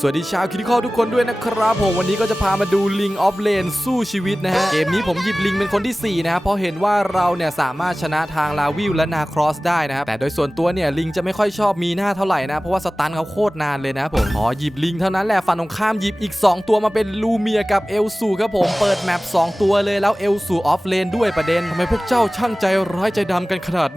สวัสดีชาวคิดข้อทุกคนด้วยนะครับผมวันนี้ก็จะพามาดูลิงออฟเลนสู้ชีวิตนะฮะเกมนี้ผมหยิบลิงเป็นคนที่ 4 นะครับเพราะเห็นว่าเราเนี่ยสามารถชนะทางลาวิลและนาครอสได้นะครับแต่โดยส่วนตัวเนี่ยลิงจะไม่ค่อยชอบมีหน้าเท่าไหร่นะเพราะว่าสตันเขาโคตรนานเลยนะผมพอหยิบลิงเท่านั้นแหละฝั่งตรงข้ามหยิบอีก 2 ตัวมาเป็นลูเมียกับเอลซูครับผมเปิดแมป2ตัวเลยแล้วเอลซูออฟเลนด้วยประเด็นทำไมพวกเจ้าช่างใจร้ายใจดำกันขนาด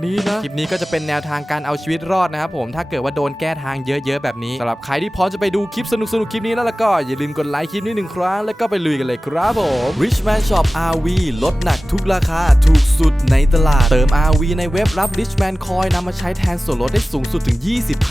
นี้นะคลิปนี้ก็จะเป็นแนวทางการเอาชีวิตรอดนะครับผมถ้าเกิดว่าโดนแก้ทางเยอะ ๆ แบบนี้สำหรับใครที่พร้อมจะไปดูคลิปสนุกๆคลิปนี้แล้วล่ะก็อย่าลืมกดไลค์คลิปนี้หนึ่งครั้งแล้วก็ไปลุยกันเลยครับผม Richman Shop RV ลดหนักทุกราคาถูกสุดในตลาด เติม RV ในเว็บรับ Richman Coin นำมาใช้แทนส่วนลดได้สูงสุดถึง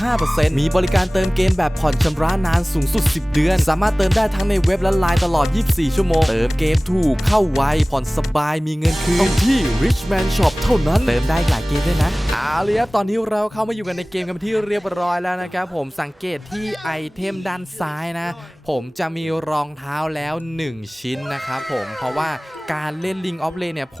25%มีบริการเติมเกมแบบผ่อนชำระนานสูงสุด 10 เดือน สามารถเติมได้ทั้งในเว็บและไลน์ตลอด 24 ชั่วโมง เติมเกมถูกเข้าไวผ่อนสบายมีเงินคืนที่ Richman Shop เท่านั้น เติมได้หลายเกมด้วยนะเอาเลยครับตอนนี้เราเข้ามาอยู่กันในเกมกันเป็นที่เรียบร้อยแล้วนะครับผมสังเกตที่ไอเทมด้านซ้ายนะ ผมจะมีรองเท้าแล้ว 1 ชิ้นนะครับผมเพราะว่าการเล่น Ring of Lane เนี่ยผ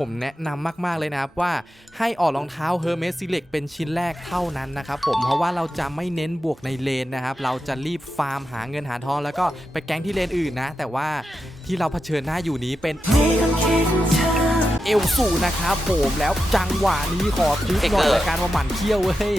มแนะนำมาก ๆ เลยนะครับว่าให้ออกรองเท้า Hermes Select เป็นชิ้นแรกเท่านั้นนะครับผมเพราะว่าเราจะไม่เน้นบวกในเลนนะครับ เราจะรีบฟาร์มหาเงินหาทองแล้วก็ไปแก๊งที่เลนอื่นนะ แต่ว่าที่เราเผชิญหน้าอยู่นี้เป็น เอลสูนะครับผมแล้วจังหวะนี้ขอทุบหน่อยรายการว่าหมั่นเขี้ยวเว้ย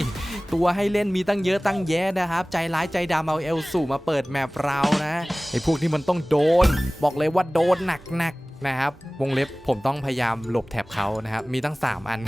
ตัวให้เล่นมีตั้งเยอะตั้งแยะนะครับ ใจร้ายใจดำเอาเอลสูมาเปิดแมปเรานะไอ้พวกที่มันต้องโดน บอกเลยว่าโดนหนักๆนะครับวงเล็บผมต้องพยายามหลบแถบเขานะครับมีตั้ง 3 อัน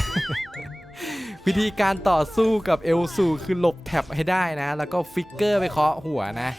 วิธีการต่อสู้กับเอลสูคือหลบแถบให้ได้นะ แล้วก็ฟิกเกอร์ไปเคาะหัวนะ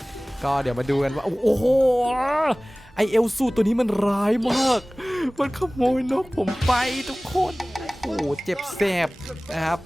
ก็เดี๋ยวมาดูกันว่า โอ้โห ไอเอลสูตัวนี้มันร้ายมาก มันขโมยนกผมไปทุกคนโอ้เจ็บแสบนะครับ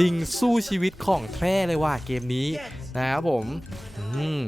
ลิงสู้ชีวิตของแท้เลยว่าเกมนี้นะครับผมอืม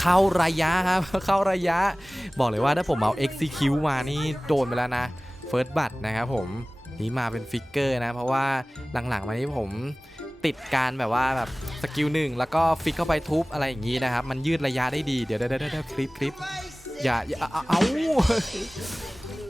เข้าระยะครับ เข้าระยะ บอกเลยว่าถ้าผมเอา execute มานี่โดนไปแล้วนะ First บัตนะครับผมนี่มาเป็นฟิกเกอร์นะ เพราะว่าหลังๆมานี้ผมติดการแบบว่าแบบสกิลหนึ่งแล้วก็ฟิกเข้าไปทุบอะไรอย่างนี้นะครับ มันยืดระยะได้ดี เดี๋ยวเดี๋ยวเดี๋ยวคลิปคลิป อย่าอย่าเอาเอา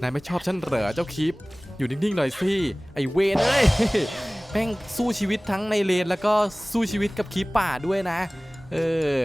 นายไม่ชอบฉันเหรอเจ้าคลิป อยู่นิ่งๆหน่อยสิไอเวนเอ้ยแม่งสู้ชีวิตทั้งในเลนแล้วก็สู้ชีวิตกับคลิปป่าด้วยนะ เออ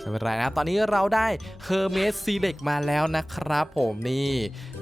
ไม่เป็นไรนะ ตอนนี้เราได้เฮอร์เมสซีเล็กมาแล้วนะครับผมนี่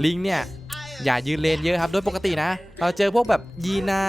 ลิงเนี่ย อย่ายืนเลนเยอะครับ โดยปกตินะ เราเจอพวกแบบยีนา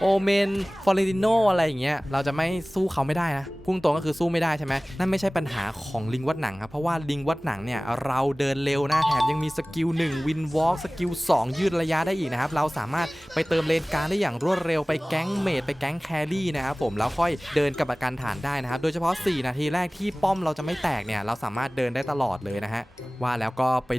โอเมนฟอร์เรติโนอะไรอย่างเงี้ยเราจะไม่สู้เขาไม่ได้นะพุ่งตรงก็คือสู้ไม่ได้ใช่ไหมนั่นไม่ใช่ปัญหาของลิงวัดหนังครับเพราะว่าลิงวัดหนังเนี่ยเราเดินเร็วนะแถมยังมีสกิล1วินวอล์กสกิล2ยืดระยะได้อีกนะครับเราสามารถไปเติมเลนกางได้อย่างรวดเร็วไปแก๊งเมดไปแก๊งแครี่นะครับผมแล้วค่อยเดินกับอาการฐานได้นะครับโดยเฉพาะ 4 นาทีแรกที่ป้อมเราจะไม่แตกเนี่ยเราสามารถเดินได้ตลอดเลยนะฮะว่าแล้วก็ไป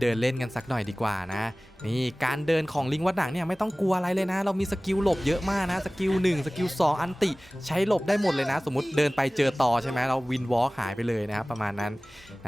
เดินเล่นกันสักหน่อยดีกว่านะ นี่การเดินของลิงวัดหนังเนี่ยไม่ต้องกลัวอะไรเลยนะ เรามีสกิลหลบเยอะมากนะสกิล1สกิล2อันติ ใช้หลบได้หมดเลยนะ สมมติเดินไปเจอต่อใช่ไหมเราวินวอล์กหายไปเลยนะครับประมาณนั้น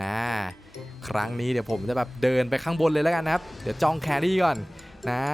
อ่าครั้งนี้เดี๋ยวผมจะแบบเดินไปข้างบนเลยแล้วกันนะครับเดี๋ยวจ้องแครี่ก่อนนะ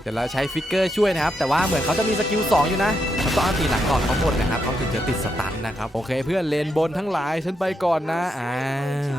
เดี๋ยวเราใช้ฟิกเกอร์ช่วยนะครับ แต่ว่าเหมือนเขาจะมีสกิล2อยู่นะมันต้องอันตีหลังก่อนเขาหมดนะครับเขาถึงจะติดสตันนะครับโอเค เพื่อนเลนบนทั้งหลายฉันไปก่อนนะอ้า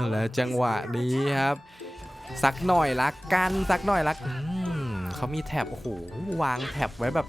วแล้วจังหวะนี้ครับ สักหน่อยละกันสักหน่อยละเขามีแท็บโอ้โหวางแท็บไว้แบบ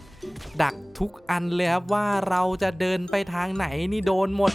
ดักทุกอันเลยครับว่าเราจะเดินไปทางไหนนี่โดนหมด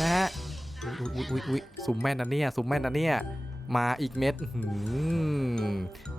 นะฮะอุ้ยอุ้ยอุ้ยซุมแม่นนะเนี่ยซุ่มแม่นนะเนี่ยมาอีกเม็ดหื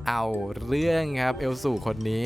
เอาเรื่องครับเอลสู่คนนี้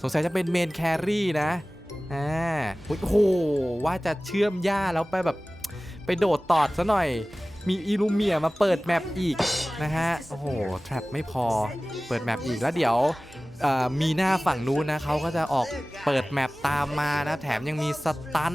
สงสัยจะเป็นเมนแครี่นะอ่าอุ๊ยโอ้โหว่าจะเชื่อมหญ้าแล้วไปแบบ ไปโดดตอดซะหน่อย มีอิลูเมียมาเปิดแมปอีก นะฮะ โอ้โห แทร็บไม่พอ เปิดแมปอีกแล้วเดี๋ยวมีหน้าฝั่งนู้นนะเขาก็จะออกเปิดแมปตามมานะ แถมยังมีสตัน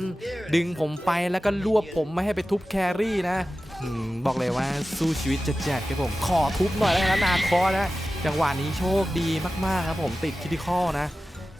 ดึงผมไปแล้วก็รวบผมไม่ให้ไปทุบแครี่นะอบอกเลยว่าสู้ชีวิตจะแจกครับผม ขอทุบหน่อยแล้วกันนะนาคอนะจังหวะนี้โชคดีมากๆครับผมติดคิดิคอลนะ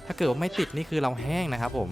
ถ้าเกิดว่าไม่ติดนี่คือเราแห้งนะครับผม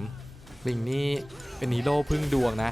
ลิงนี่เป็นฮีโร่พึ่งดวงนะ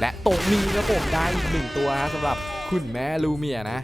และตกมีครับผมได้อีกหนึ่งตัวนะสำหรับคุณแม่ลูเมียนะ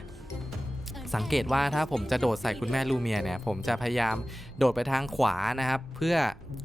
สังเกตว่าถ้าผมจะโดดใส่คุณแม่ลูเมียเนี่ย ผมจะพยายามโดดไปทางขวานะครับ เพื่อ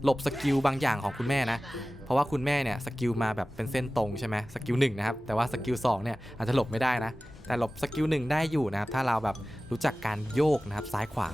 หลบสกิลบางอย่างของคุณแม่นะ เพราะว่าคุณแม่เนี่ยสกิลมาแบบเป็นเส้นตรงใช่ไหมสกิลหนึ่งนะครับ แต่ว่าสกิลสองเนี่ยอาจจะหลบไม่ได้นะ แต่หลบสกิลหนึ่งได้อยู่นะครับ ถ้าเราแบบรู้จักการโยกนะครับซ้ายขวา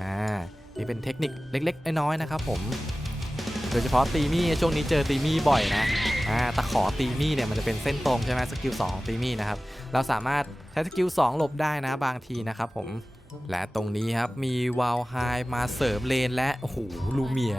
อ่า นี่เป็นเทคนิคเล็ก ๆ น้อยๆนะครับผม โดยเฉพาะตีมี่ช่วงนี้เจอตีมี่บ่อยนะ อ่าตะขอตีมี่เนี่ยมันจะเป็นเส้นตรงใช่ไหมสกิล2ตีมี่นะครับเราสามารถใช้สกิล2หลบได้นะบางทีนะครับผมและตรงนี้ครับมีวาลไฮมาเสริมเลนและโอ้โหลูเมีย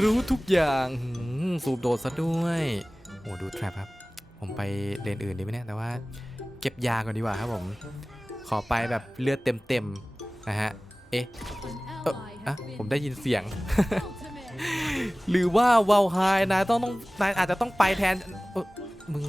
รู้ทุกอย่างสูบโดดซะด้วยโอ้ดูแทรปครับ ผมไปเลนอื่นดีไหมเนี่ยแต่ว่า เก็บยาก่อนดีกว่าครับผม ขอไปแบบเลือดเต็มๆนะฮะเอ๊ะเอออะผมได้ยินเสียง หรือว่าวาลไฮนายต้องต้องนายอาจจะต้องไปแทนเอ้อมึง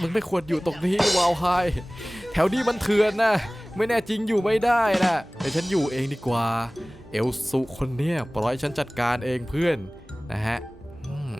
มึงไม่ควรอยู่ตรงนี้วาลไฮแถวนี้มันเถื่อนนะ ไม่แน่จริงอยู่ไม่ได้นะแต่ฉันอยู่เองดีกว่า เอลสุคนเนี้ยปล่อยฉันจัดการเองเพื่อนนะฮะอืม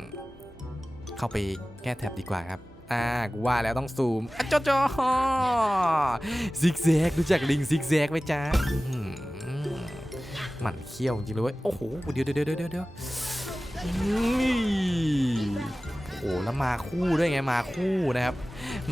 เข้าไปแก้แท็บดีกว่าครับ อ่ากูว่าแล้วต้องซูมอะจอจอซิกแซกรู้จักลิงซิกแซกไหมจ๊ะอืม หมันเขี้ยวจริงเลยเว้ย โอ้โห เดี๋ยวเดี๋ยวเดี๋ยวเดี๋ยวโอ้โห แล้วมาคู่ด้วยไง มาคู่นะครับ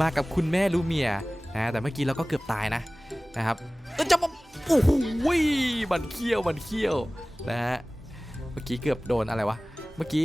มากับคุณแม่ลูเมียนะ แต่เมื่อกี้เราก็เกือบตายนะนะครับ เออจะมาโอ้โหมันเขี้ยว มันเขี้ยวนะฮะ เมื่อกี้เกือบโดนอะไรวะ เมื่อกี้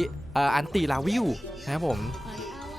อันติลาวิวนะครับผม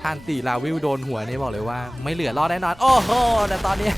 อันติลาวิวโดนหัวนี่บอกเลยว่า ไม่เหลือรอดแน่นอน โอ้โหแต่ตอนนี้ย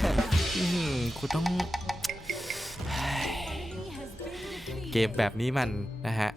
อื้อหือกูต้อง เกมแบบนี้มันนะฮะ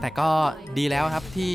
แต่ก็ดีแล้วครับที่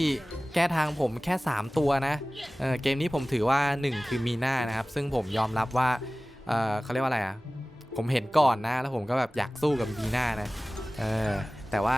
แก้ทางผมแค่ 3 ตัวนะเออเกมนี้ผมถือว่า 1 คือมีหน้านะครับ ซึ่งผมยอมรับว่าเออเขาเรียกว่าอะไรอะ ผมเห็นก่อนนะ แล้วผมก็แบบอยากสู้กับมีหน้านะเออแต่ว่า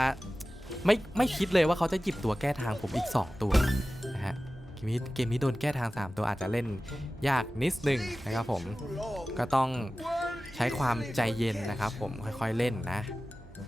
ไม่ไม่คิดเลยว่าเขาจะหยิบตัวแก้ทางผมอีก 2 ตัวนะฮะเกมนี้เกมนี้โดนแก้ทาง 3 ตัวอาจจะเล่นยากนิดนึงนะครับผมก็ต้องใช้ความใจเย็นนะครับผมค่อยๆเล่นนะ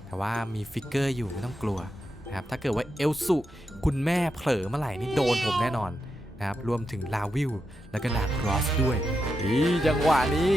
แต่ว่ามีฟิกเกอร์อยู่ไม่ต้องกลัวนะครับถ้าเกิดว่าเอลสุคุณแม่เผลอเมื่อไหร่นี่โดนผมแน่นอนนะครับรวมถึงลาวิลแล้วก็นาครอสด้วยอีจังหวะนี้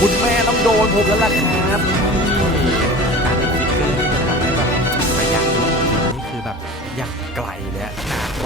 คุณแม่ต้องโดนผมแล้วล่ะครับ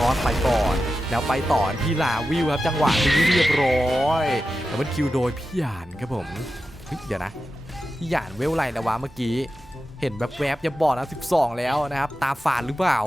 อสไปก่อน แล้วไปต่อที่ลาวิลครับจังหวะนี้เรียบร้อยแล้วมันคิวโดยพี่หยานครับผมเฮ้ยเดี๋ยวนะพี่หยานเวลไรนะวะเมื่อกี้ เห็นแบบแวบๆอย่าบอกนะ 12 แล้วนะครับ ตาฝาดหรือเปล่า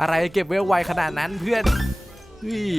อะไรเก็บเวลไวขนาดนั้นเพื่อนเฮ้ย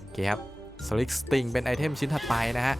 โอเคครับสลิกสติงเป็นไอเทมชิ้นถัดไปนะฮะ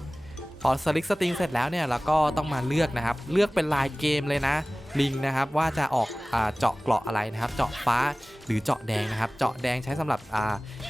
พอสลิกสติงเสร็จแล้วเนี่ยเราก็ต้องมาเลือกนะครับ เลือกเป็นลายเกมเลยนะ ลิงนะครับว่าจะออกอเจาะเกราะอะไรนะครับ เจาะฟ้าหรือเจาะแดงนะครับ เจาะแดงใช้สำหรับอ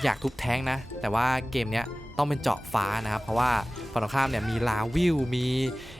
อยากทุบแท้งนะ แต่ว่าเกมเนี้ยต้องเป็นเจาะฟ้านะครับ เพราะว่าฝั่งตรงข้ามเนี่ยมีลาวิลมี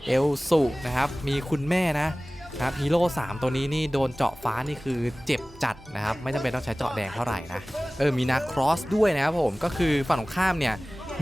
เอลสุนะครับ มีคุณแม่นะนะครับฮีโร่3ตัวนี้นี่โดนเจาะฟ้านี่คือเจ็บจัดนะครับ ไม่จำเป็นต้องใช้เจาะแดงเท่าไหร่นะเออมีนาครอสด้วยนะครับผมก็คือฝั่งตรงข้ามเนี่ย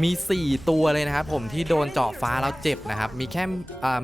มี 4 ตัวเลยนะครับผมที่โดนเจาะฟ้าแล้วเจ็บนะครับ มีแค่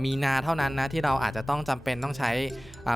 มีนาเท่านั้นนะที่เราอาจจะต้องจำเป็นต้องใช้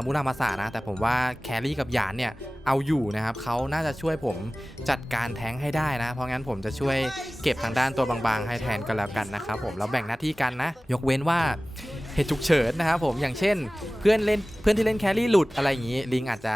มุนามาสานะ แต่ผมว่าแครี่กับหยานเนี่ย เอาอยู่นะครับเขาน่าจะช่วยผมจัดการแท้งให้ได้นะ เพราะงั้นผมจะช่วยเก็บทางด้านตัวบางๆ ให้แทนก็แล้วกันนะครับผมแล้วแบ่งหน้าที่กันนะ ยกเว้นว่าเหตุฉุกเฉินนะครับผมอย่างเช่นเพื่อนเล่นเพื่อนที่เล่นแครี่หลุดอะไรอย่างนี้ลิงอาจจะ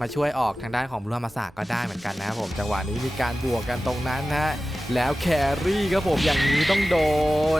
มาช่วยออกทางด้านของบุรมาสาก็ได้เหมือนกันนะครับผมจังหวะนี้มีการบวกกันตรงนั้นนะฮะแล้วแครี่ครับผมอย่างนี้ต้องโด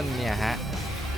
นเนี่ยฮะ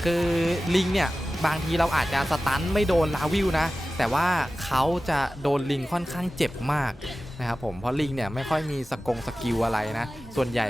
คือลิงเนี่ย บางทีเราอาจจะสตันไม่โดนลาวิวนะ แต่ว่าเขาจะโดนลิงค่อนข้างเจ็บมากนะครับผมเพราะลิงเนี่ยไม่ค่อยมีสกงสกิลอะไรนะ ส่วนใหญ่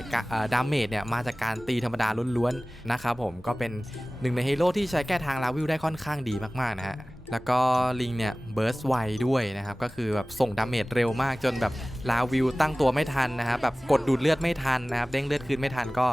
ดาเมจเนี่ยมาจากการตีธรรมดาล้วนๆนะครับผมก็เป็นหนึ่งในฮีโร่ที่ใช้แก้ทางลาวิวได้ค่อนข้างดีมากๆนะฮะ แล้วก็ลิงเนี่ยเบิร์สไวด้วยนะครับ ก็คือแบบส่งดาเมจเร็วมากจนแบบลาวิวตั้งตัวไม่ทันนะครับแบบกดดูดเลือดไม่ทันนะครับ เด้งเลือดคืนไม่ทันก็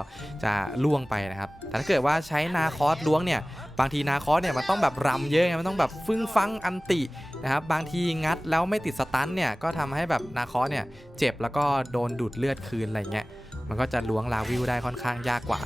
จะล่วงไปนะครับ แต่ถ้าเกิดว่าใช้นาคอสล้วงเนี่ย บางทีนาคอสเนี่ยมันต้องแบบรำเยอะไงมันต้องแบบฟึ่งฟังอันตินะครับ บางทีงัดแล้วไม่ติดสตันเนี่ยก็ทำให้แบบนาคอสเนี่ยเจ็บแล้วก็โดนดูดเลือดคืนอะไรเงี้ย มันก็จะล้วงลาวิวได้ค่อนข้างยากกว่า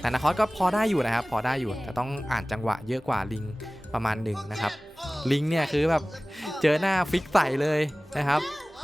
แต่นาคอสก็พอได้อยู่นะครับ พอได้อยู่แต่ต้องอ่านจังหวะเยอะกว่าลิง ประมาณหนึ่งนะครับ ลิงเนี่ยคือแบบเจอหน้าฟิกใส่เลยนะครับ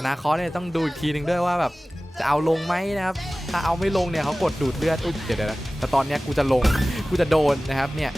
นาคอเนี่ยต้องดูอีกทีหนึ่งด้วยว่าแบบจะเอาลงไหมนะครับ ถ้าเอาไม่ลงเนี่ยเขากดดูดเลือด อุ๊ยเดี๋ยวเดี๋ยวนะแต่ตอนเนี้ยกูจะลง กูจะโดนนะครับ เนี่ย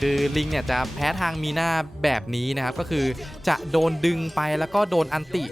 คือลิงเนี่ยจะแพ้ทางมีหน้าแบบนี้นะครับ ก็คือจะโดนดึงไปแล้วก็โดนอันติ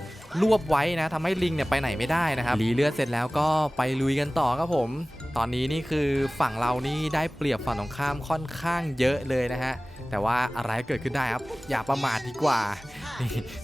รวบไว้นะทำให้ลิงเนี่ยไปไหนไม่ได้นะครับรีเลือดเสร็จแล้วก็ไปลุยกันต่อครับผม ตอนนี้นี่คือฝั่งเรานี่ได้เปรียบฝั่งตรงข้ามค่อนข้างเยอะเลยนะฮะ แต่ว่าอะไรเกิดขึ้นได้ครับ อย่าประมาทดีกว่า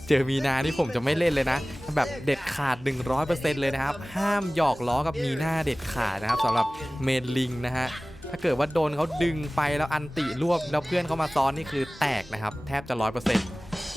เจอมีนานี่ผมจะไม่เล่นเลยนะ แบบเด็ดขาด 100%เลยนะครับ ห้ามหยอกล้อกับมีนาเด็ดขาดนะครับสำหรับเมนลิงนะฮะถ้าเกิดว่าโดนเขาดึงไปแล้วอันติรวบแล้วเพื่อนเขามาซ้อนนี่คือแตกนะครับ แทบจะ 100%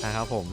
นะครับผม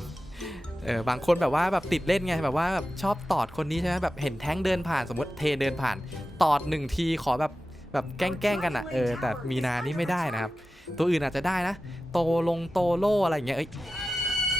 เออบางคนแบบว่าแบบติดเล่นไงแบบว่าแบบชอบตอดคนนี้ใช่ไหมแบบเห็นแท้งเดินผ่านสมมติเทเดินผ่าน ตอดหนึ่งทีขอแบบแบบแกล้งๆกันอะเออแต่มีนานี่ไม่ได้นะครับ ตัวอื่นอาจจะได้นะ โตลงโตโลอะไรอย่างเงี้ยเอ้ย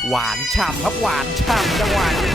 หวานฉ่ำครับหวานฉ่ำจังหวะนี้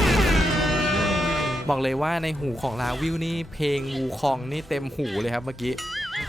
บอกเลยว่าในหูของลาวิวนี่เพลงวูคองนี่เต็มหูเลยครับเมื่อกี้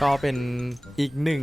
ก็เป็นอีกหนึ่ง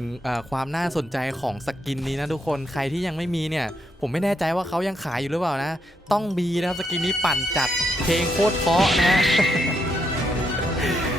ความน่าสนใจของสกินนี้นะทุกคนใครที่ยังไม่มีเนี่ย ผมไม่แน่ใจว่าเขายังขายอยู่หรือเปล่านะ ต้องมีนะครับสกินนี้ปั่นจัดเพลงโคตรเพาะนะ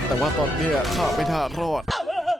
แต่ว่าตอนเนี้ยข้าไม่ท่ารอด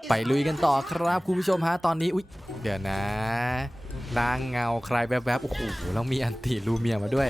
ไปลุยกันต่อครับคุณผู้ชมฮะตอนนี้อุ๊ยเดี๋ยวนะร่างเงาใครแวบๆโอ้โหแล้วมีอันติลูเมียมาด้วย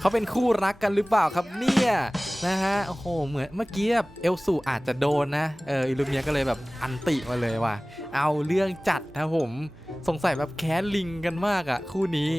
เขาเป็นคู่รักกันหรือเปล่าครับเนี่ยนะฮะโอ้โหเหมือนเมื่อกี้เอลสูอาจจะโดนนะเอออิลูเมียก็เลยแบบอันติมาเลยว่ะเอาเรื่องจัดนะผมสงสัยแบบแค้นลิงกันมากอะคู่นี้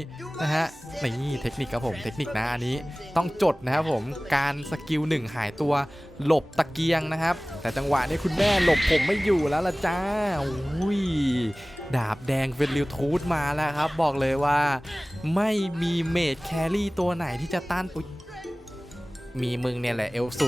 นะฮะนี่เทคนิคครับผมเทคนิคนะอันนี้ต้องจดนะครับผมการสกิลหนึ่งหายตัวหลบตะเกียงนะครับ แต่จังหวะนี้คุณแม่หลบผมไม่อยู่แล้วละจ้าอุ้ย ดาบแดงเฟนริวทูธมาแล้วครับ บอกเลยว่าไม่มีเมดแครี่ตัวไหนที่จะต้านอุ๊มีมึงเนี่ยแหละเอลสู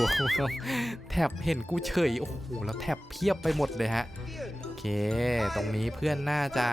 แถบเห็นกูเฉย โอ้โห แล้วแถบเพียบไปหมดเลยฮะ โอเค ตรงนี้เพื่อนน่าจะ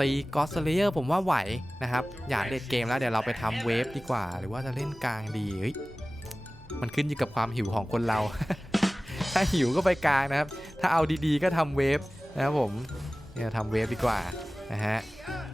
ตีกอสเลเยอร์ผมว่าไหวนะครับ อยาเด็ดเกมแล้วเดี๋ยวเราไปทำเวฟดีกว่า หรือว่าจะเล่นกลางดีเฮ้ยมันขึ้นอยู่กับความหิวของคนเรา ถ้าหิวก็ไปกลางนะครับ ถ้าเอาดีๆก็ทำเวฟนะครับผม เนี่ยทำเวฟดีกว่านะฮะ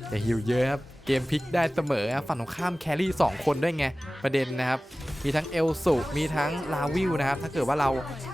อย่าหิวเยอะครับเกมพลิกได้เสมอครับฝั่งตรงข้ามแครี่ 2 คนด้วยไงประเด็นนะครับ มีทั้งเอลสุมีทั้งลาวิวนะครับ ถ้าเกิดว่าเรา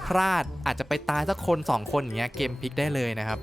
พลาดอาจจะไปตายสักคน 2 คนอย่างเงี้ยเกมพลิกได้เลยนะครับ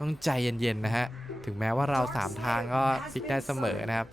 ต้องใจเย็นๆนะฮะถึงแม้ว่าเรา 3 ทางก็พลิกได้เสมอนะครับ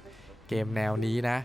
เกมแนวนี้นะ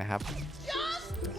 นะครับ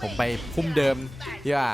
ผมไปพุ่มเดิมดีกว่า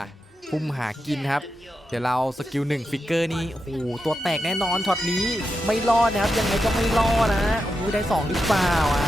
พุ่มหากินครับ เดี๋ยวเราสกิลหนึ่งฟิกเกอร์นี่โอ้โหตัวแตกแน่นอนช็อตนี้ไม่รอดนะครับยังไงก็ไม่รอดนะโอ้โหได้2หรือเปล่าอ่า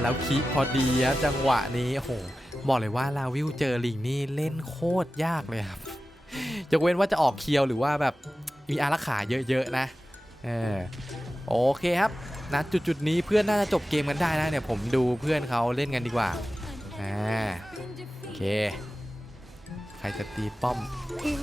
แล้วคิพอดีครับจังหวะนี้โอ้โหบอกเลยว่าลาวิวเจอลิงนี่เล่นโคตรยากเลยครับยกเว้นว่าจะออกเคียวหรือว่าแบบมีอารักขาเยอะๆนะเออโอเคครับนะจุดๆนี้เพื่อนน่าจะจบเกมกันได้นะเนี่ยผมดูเพื่อนเขาเล่นกันดีกว่าอ่าโอเค ครจะตีป้อมนี่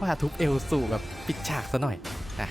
ว่าทุบเอลสู่แบบปิดฉากซะหน่อยนะ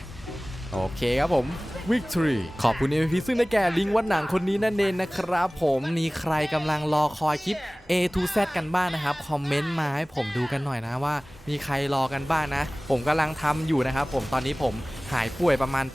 โอเคครับผม Victory ขอบคุณ MVP ซึ่งได้แก่ลิงวัดหนังคนนี้นั่นเองนะครับผมมีใครกำลังรอคอยคลิป A to Z กันบ้างนะครับ คอมเมนต์มาให้ผมดูกันหน่อยนะว่า มีใครรอกันบ้างนะ ผมกำลังทำอยู่นะครับผมตอนนี้ผมหายป่วยประมาณ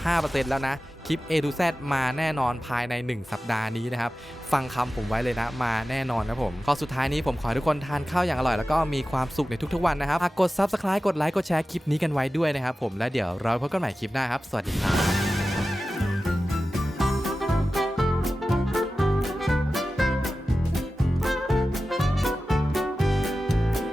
85%แล้วนะ คลิป A to Z มาแน่นอนภายใน 1 สัปดาห์นี้นะครับ ฟังคำผมไว้เลยนะ มาแน่นอนนะผมก็สุดท้ายนี้ผมขอให้ทุกคนทานข้าวอย่างอร่อย แล้วก็มีความสุขในทุกๆวันนะครับฝากกด Subscribe กดไลค์กดแชร์คลิปนี้กันไว้ด้วยนะครับผมและเดี๋ยวเราพบกันใหม่คลิปหน้าครับ สวัสดีครับ